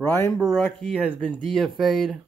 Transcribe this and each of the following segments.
Ryan Borucki has been DFA'd.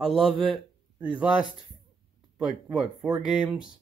I love it. These last, like, what, four games?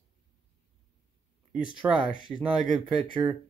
He's trash. He's not a good pitcher.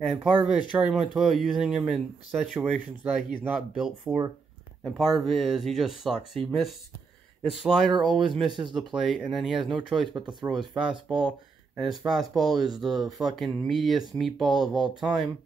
And part of it is Charlie Montoya using him in situations that he's not built for. And part of it is he just sucks. He missed his slider always misses the plate, and then he has no choice but to throw his fastball. And his fastball is the fucking meatiest meatball of all time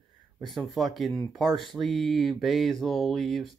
with some fucking parsley, basil leaves,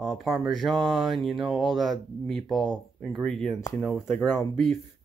uh, parmesan, you know, all that meatball ingredients, you know, with the ground beef.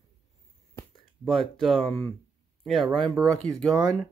But, um, yeah, Ryan Borucki's gone.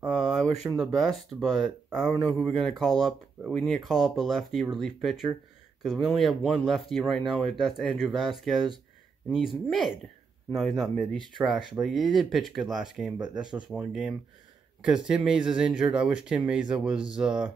Uh, I wish him the best, but I don't know who we're going to call up. We need to call up a lefty relief pitcher because we only have one lefty right now. That's Andrew Vasquez, and he's mid. No, he's not mid. He's trash, but he did pitch good last game, but that's just one game. Because Tim Mayza is injured. I wish Tim Mayza was uh,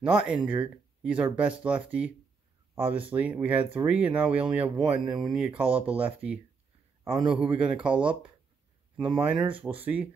not injured. He's our best lefty, obviously. We had three, and now we only have one, and we need to call up a lefty. I don't know who we're going to call up from the minors. We'll see.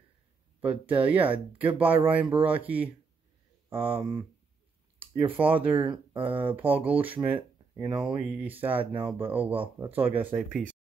But uh, yeah, goodbye, Ryan Borucki. Um, your father, uh, Paul Goldschmidt, you know, he, he's sad now, but oh well. That's all I gotta say. Peace.